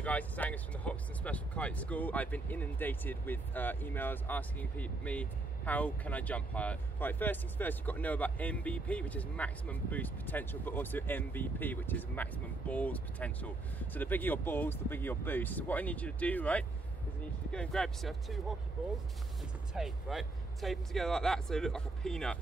Hi guys, it's Angus from the Hoxton Special Kite School. I've been inundated with uh, emails asking me how can I jump higher. Right, first things first, you've got to know about MVP, which is maximum boost potential, but also MVP, which is maximum balls potential. So the bigger your balls, the bigger your boost. So what I need you to do, right, is I need you to go and grab yourself two hockey balls and some tape, right? Tape them together like that so they look like a peanut,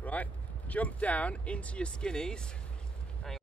right? Jump down into your skinnies,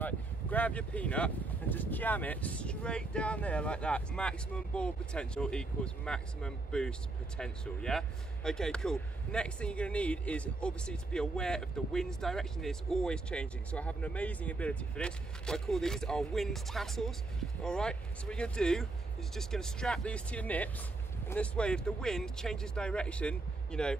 right, grab your peanut and just jam it straight down there like that. Maximum ball potential equals maximum boost potential, yeah? Okay, cool. Next thing you're gonna need is obviously to be aware of the wind's direction. It's always changing. So I have an amazing ability for this. What I call these are wind tassels, all right? So what you're gonna do is you're just gonna strap these to your nips and this way, if the wind changes direction, you know,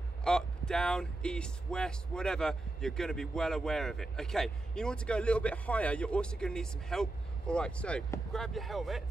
up, down, east, west, whatever, you're going to be well aware of it. Okay, in order to go a little bit higher, you're also going to need some help. All right, so grab your helmet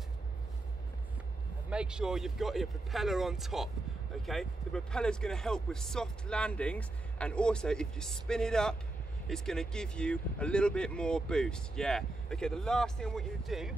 and make sure you've got your propeller on top. Okay, the propeller is going to help with soft landings, and also if you spin it up, it's going to give you a little bit more boost. Yeah. Okay, the last thing I want you to do,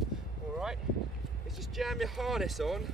all right, is just jam your harness on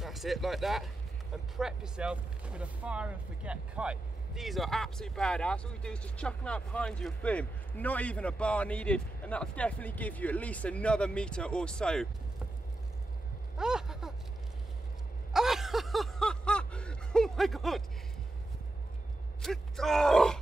that's it, like that. And prep yourself for the fire and forget kite. These are absolutely badass. All you do is just chuck them out behind you, and boom. Not even a bar needed, and that'll definitely give you at least another meter or so. oh my god! Oh!